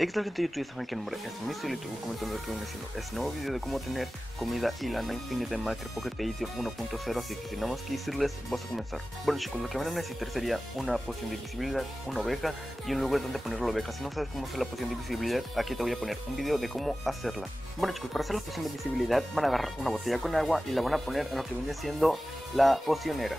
Hey, ¿qué tal gente de YouTube? Saben que nombre es Mr. YouTube comentando lo que viene siendo este nuevo video de cómo tener comida y lana infinita de Minecraft Pocket Edition 1.0 Así que sin nada que decirles, vamos a comenzar Bueno chicos, lo que van a necesitar sería una poción de invisibilidad, una oveja y un lugar donde poner la oveja Si no sabes cómo hacer la poción de invisibilidad, aquí te voy a poner un video de cómo hacerla Bueno chicos, para hacer la poción de invisibilidad van a agarrar una botella con agua y la van a poner en lo que viene siendo la pocionera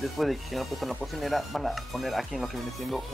Después de que ya la puesto en la pocionera, van a poner aquí en lo que viene siendo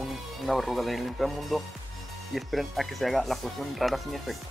una verruga del inframundo y esperen a que se haga la poción rara sin efecto.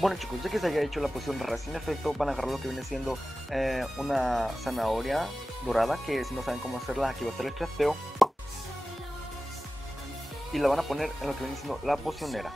Bueno chicos, ya que se haya hecho la poción rara sin efecto, van a agarrar lo que viene siendo eh, una zanahoria dorada, que si no saben cómo hacerla, aquí va a estar el crafteo. Y la van a poner en lo que viene siendo la pocionera.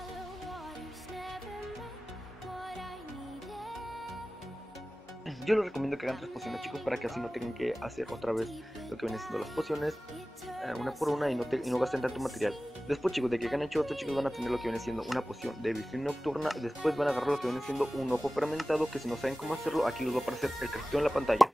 Yo les recomiendo que hagan tres pociones chicos para que así no tengan que hacer otra vez lo que viene siendo las pociones eh, una por una y no, y no gasten tanto material. Después chicos de que hayan hecho esto chicos van a tener lo que viene siendo una poción de visión nocturna. Después van a agarrar lo que viene siendo un ojo fragmentado que si no saben cómo hacerlo aquí les va a aparecer el cartón en la pantalla.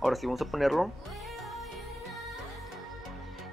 Ahora sí vamos a ponerlo.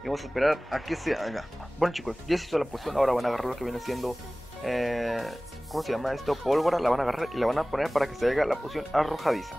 Y vamos a esperar a que se haga. Bueno chicos, ya se hizo la poción, ahora van a agarrar lo que viene siendo eh, ¿cómo se llama esto? Pólvora, la van a agarrar y la van a poner para que se haga la poción arrojadiza.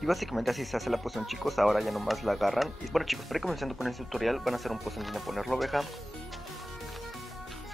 Y básicamente así se hace la poción chicos, ahora ya nomás la agarran. Y bueno chicos, para ir comenzando con este tutorial van a hacer un poción donde poner la oveja.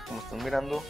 Como están mirando.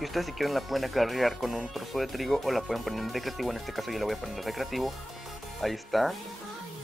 Y ustedes si quieren la pueden acarrear con un trozo de trigo o la pueden poner en recreativo, en este caso yo la voy a poner en recreativo. Ahí está.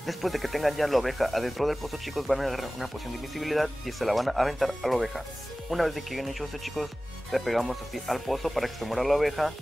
Después de que tengan ya la oveja adentro del pozo chicos van a agarrar una poción de invisibilidad y se la van a aventar a la oveja. Una vez de que hayan hecho esto chicos, le pegamos así al pozo para que se muera la oveja.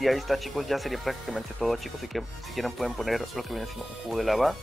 Y ahí está chicos, ya sería prácticamente todo chicos, así que si quieren pueden poner lo que viene siendo un cubo de lava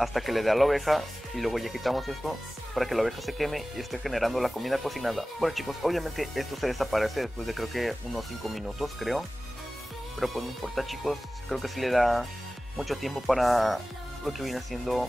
hasta que le dé a la oveja y luego ya quitamos esto para que la oveja se queme y esté generando la comida cocinada. Bueno chicos, obviamente esto se desaparece después de creo que unos 5 minutos creo. Pero pues no importa chicos, creo que sí le da mucho tiempo para lo que viene haciendo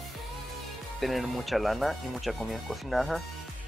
tener mucha lana y mucha comida cocinada.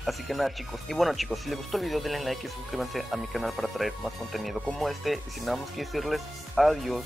Así que nada chicos, y bueno chicos, si les gustó el video denle like y suscríbanse a mi canal para traer más contenido como este. Y sin nada más que decirles, adiós.